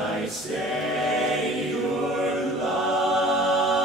I say your love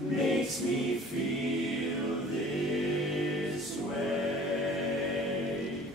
makes me feel this way.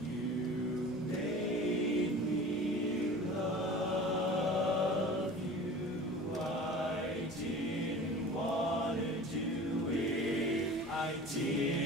You made me love you I didn't want to do it. I did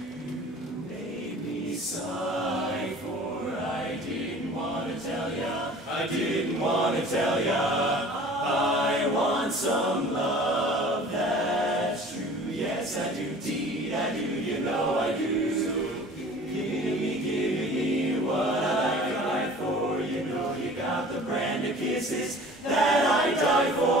I didn't want to tell ya, I want some love, that's true. Yes, I do, deed, I do, you know I do. So Give me, give me what I cry for, you know you got the brand of kisses that I die for.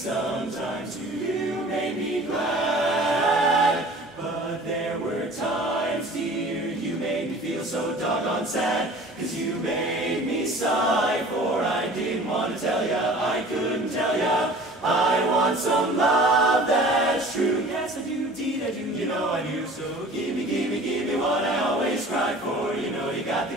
Sometimes. You made me glad. But there were times, dear, you made me feel so doggone sad. Cause you made me sigh, for I didn't want to tell ya, I couldn't tell ya. I want some love that's true. Yes, I do, deed, I do, you know I do. So give me, give me, give me what I always cry for. You know you got the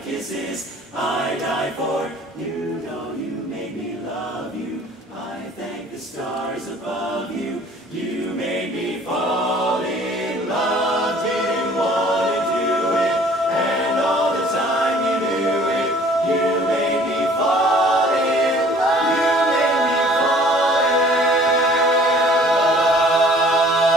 kisses I die for. You